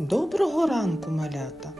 Доброго ранку, малята!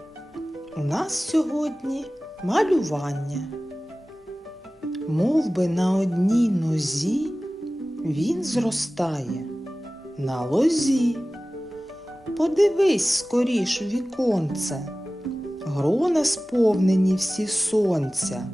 У нас сьогодні малювання. Мов би на одній нозі він зростає на лозі. Подивись скоріш віконце, грона сповнені всі сонця.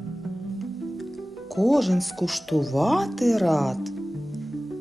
Кожен скуштувати рад,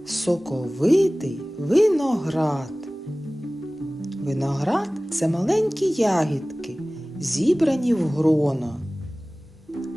соковитий виноград. Виноград це маленькі ягідки, зібрані в гроно.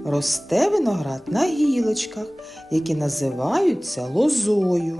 Росте виноград на гілочках, які називаються лозою.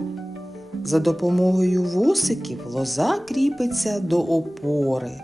За допомогою вусиків лоза кріпиться до опори.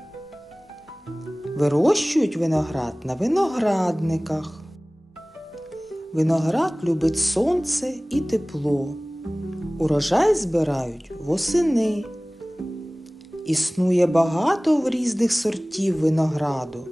Вирощують виноград на виноградниках. Виноград любить сонце і тепло. Урожай збирають восени. Існує багато в різних сортів винограду.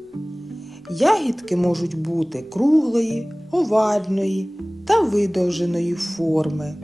Ягідки можуть бути круглої, овальної та видовженої форми.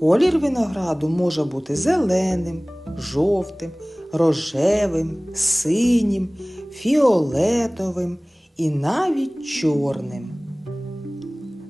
Колір винограду може бути зеленим, жовтим, рожевим, синім, фіолетовим і навіть чорним.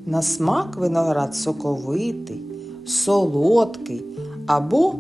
На смак виноград соковитий, солодкий або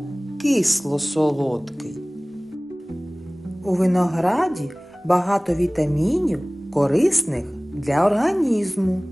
кисло-солодкий. У винограді багато вітамінів, корисних для організму.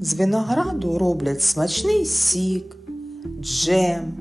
З винограду роблять смачний сік, джем,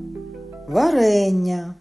варення.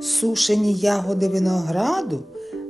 Сушені ягоди винограду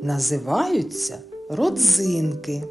називаються родзинки.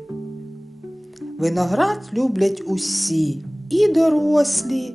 Виноград люблять усі і дорослі,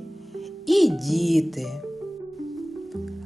і діти.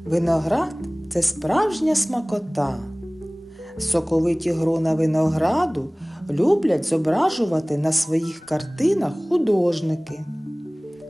Виноград це справжня смакота. Соковиті грона винограду люблять зображувати на своїх картинах художники.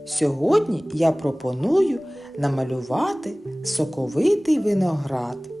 Сьогодні я пропоную намалювати соковитий виноград.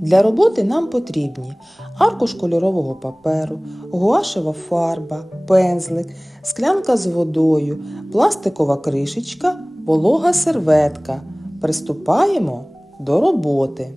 Для роботи нам потрібні аркуш кольорового паперу, гуашева фарба, пензлик, склянка з водою, пластикова кришечка, волога серветка. Приступаємо до роботи.